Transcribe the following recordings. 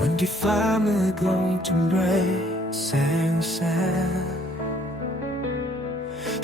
วันที่ฟ้ามืดลงจนไรแสงแสง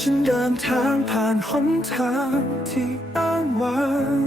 ฉันเดินทางผ่านหนทางที่อ้างว้าง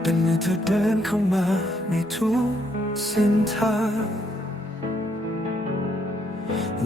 เป็นเมื่อเธอเดินเข้ามาในทุกเส้นทาง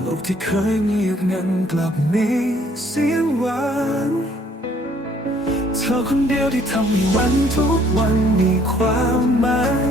โลกที่เคยเงียบงันกลับมีเสียงหวาน เธอคนเดียวที่ทำให้วันทุกวันมีความหมาย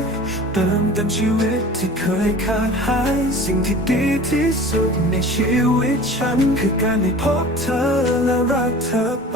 เติมเต็มชีวิตที่เคยขาดหาย สิ่งที่ดีที่สุดในชีวิตฉัน คือการได้พบเธอและรักเธอไป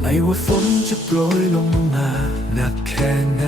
ไม่ว่าฝนจะโปรยลงมา นักแค่ไหน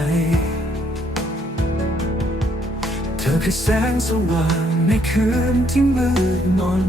เธอคือแสงสว่างในคืนที่มืดมน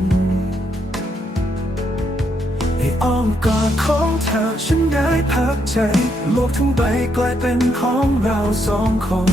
ในอ้อมกอดของเธอฉันได้พักใจ โลกทั้งใบกลายเป็นของเราสองคน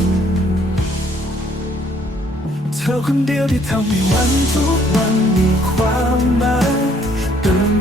เธอคนเดียวที่ทำให้วันทุกวันมีความหมาย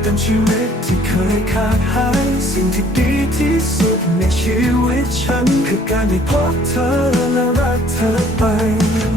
เต็มชีวิตที่เคยขาดหาย สิ่งที่ดีที่สุดในชีวิตฉัน คือการได้พบเธอและรักเธอไป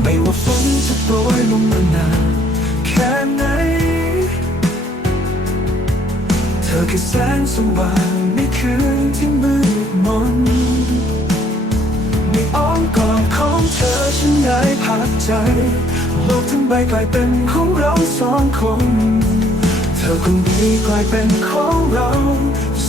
ไม่ว่าฝนจะโปรยลงมานานแค่ไหน เธอคือแสงสว่างในคืนที่มืดมนในอ้อมกอดของเธอฉันได้พักใจโลกทั้งใบกลายเป็นของเราสองคน ธอคนนี้กลายเป็นของเรา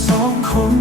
สองคน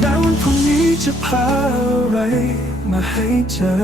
แม้วันพรุ่งนี้จะพาอะไรมาให้เจอ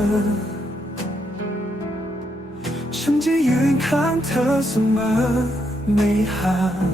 ฉันจะยืนข้างเธอเสมอไม่ห่าง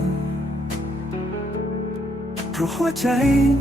เพราะหัวใจ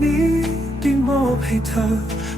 นี้ได้มอบให้เธอ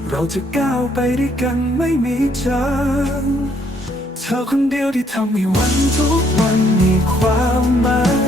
เราจะก้าวไปด้วยกันไม่มีจาง ธอคนเดียวที่ทำให้วันทุกวันมีความหมาย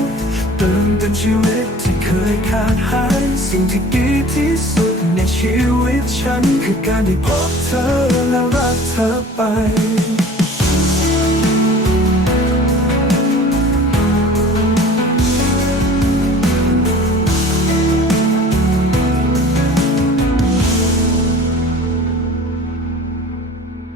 เติมเต็มชีวิตที่เคยขาดหาย สิ่งที่ดีที่สุดในชีวิตฉันคือการได้พบเธอ